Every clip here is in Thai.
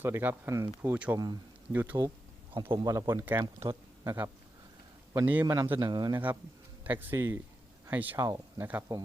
สวัสดีครับท่านผู้ชม YouTube ของผมวรพลแก้มคุณทศนะครับ วันนี้มานำเสนอนะครับแท็กซี่ให้เช่านะครับผม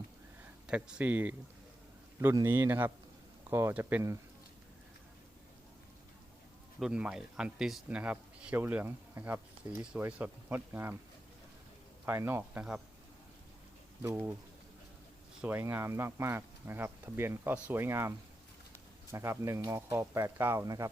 แท็กซี่รุ่นนี้นะครับ ก็จะเป็น รุ่นใหม่อันติสนะครับเขียวเหลืองนะครับ สีสวยสดงดงามภายนอกนะครับ ดูสวยงามมากๆนะครับ ทะเบียนก็สวยงาม นะครับ1มค89นะครับ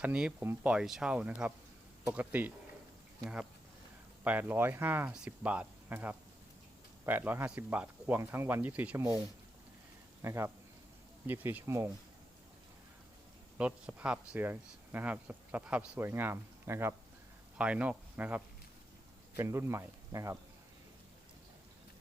คันนี้ผมปล่อยเช่านะครับปกตินะครับ850 บาทนะครับ850 บาท ควงทั้งวัน 24 ชั่วโมงนะครับ24 ชั่วโมงรถสภาพเสียนะครับสสภาพสวยงามนะครับ ภายนอกนะครับ เป็นรุ่นใหม่นะครับ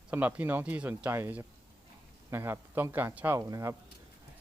สำหรับพี่น้องที่สนใจนะครับ ต้องการเช่านะครับ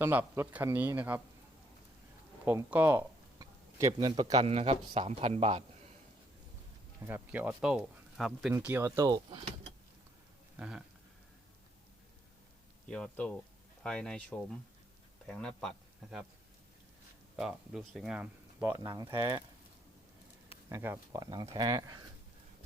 สำหรับรถคันนี้นะครับ ผมก็เก็บเงินประกันนะครับ 3,000 บาทนะครับเกียร์ออโต้ครับเป็นเกียร์ออโต้นะฮะเกียร์ออโต้ภายในโฉมแผงหน้าปัดนะครับ ก็ดูสวยงามเบาะหนังแท้นะครับเบาะหนังแท้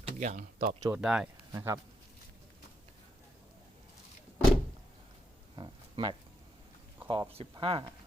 ทุกอย่างตอบโจทย์ได้นะครับแม็ก ขอบ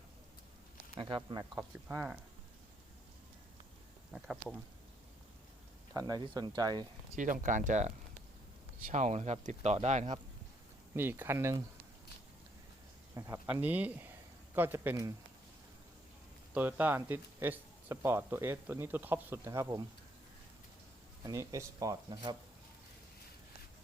15 นะครับแม็กขอบ 15 นะครับผม ท่านใดที่สนใจที่ต้องการจะเช่านะครับติดต่อได้นะครับ นี่อีกคันหนึ่งนะครับ อันนี้ก็จะเป็น Toyota a n t i S Sport ตัว S ตัวนี้ตัวท็อปสุดนะครับผม อันนี้ S Sport นะครับ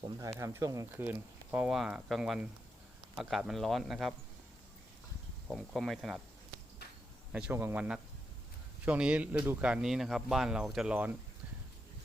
ผมถ่ายทำช่วงกลางคืน เพราะว่ากลางวันอากาศมันร้อนนะครับ ผมก็ไม่ถนัดในช่วงกลางวันนัก ช่วงนี้ฤดูกาลนี้นะครับ บ้านเราจะร้อน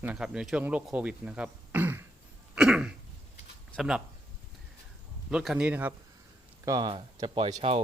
นะครับในช่วงโรคโควิดนะครับสำหรับรถคันนี้นะครับ ก็จะปล่อยเช่า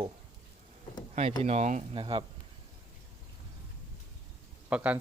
ให้พี่น้องนะครับ ประกัน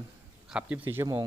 3,000 ขับ 24 ชั่วโมง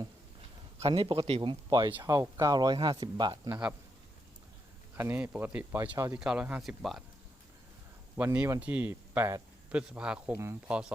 คันนี้ปกติผมปล่อยเช่า 950 บาทนะครับ คันนี้ปกติปล่อยเช่าที่ 950 บาท วันนี้วันที่ 8 พฤษภาคม พศ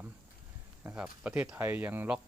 2563 นะครับ ประเทศไทยยังล็อก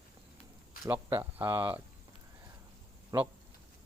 ล็อกอล็อก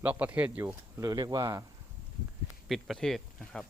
ล็อกประเทศอยู่ หรือเรียกว่าปิดประเทศนะครับ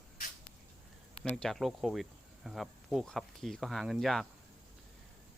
เนื่องจากโรคโควิดนะครับ ผู้ขับขี่ก็หาเงินยาก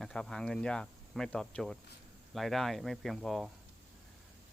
นะครับ หาเงินยากไม่ตอบโจทย์ รายได้ไม่เพียงพอ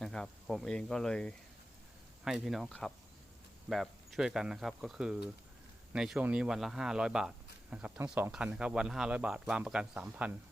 นะครับ ผมเองก็เลยให้พี่น้องขับแบบช่วยกันนะครับ ก็คือ ในช่วงนี้วันละ 500 บาทนะครับทั้ง 2 คันนะครับวันละ500 บาท วางประกัน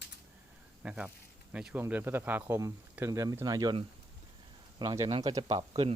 3,000นะครับในช่วงเดือนพฤษภาคม ถึงเดือนมิถุนายน หลังจากนั้นก็จะปรับขึ้น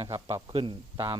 นะครับปรับขึ้นตาม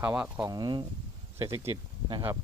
ภาวะของเศรษฐกิจนะครับ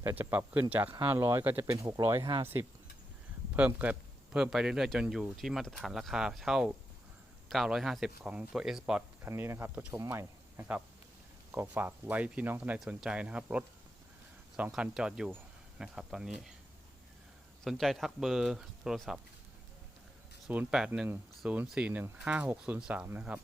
แต่จะปรับขึ้นจาก 500 ก็จะเป็น 650 เพิ่มเกิดเพิ่มไปเรื่อยๆ จนอยู่ที่มาตรฐานราคาเช่า 950 ของตัว S Sport คันนี้นะครับ ตัวชมใหม่นะครับ ก็ฝากไว้พี่น้องท่านใดสนใจนะครับ รถสองคันจอดอยู่นะครับ ตอนนี้ สนใจทักเบอร์โทรศัพท์ 0810415603 นะครับ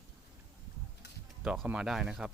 ต่อเข้ามาได้นะครับ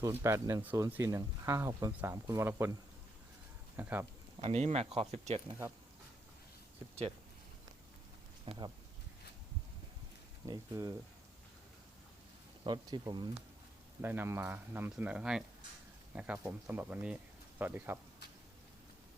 0810415603 คุณวรพลนะครับ อันนี้แม็กขอบ 17 นะครับ 17 นะครับ นี่คือ รถที่ผม ได้นำมานำเสนอให้นะครับผมสำหรับวันนี้ สวัสดีครับ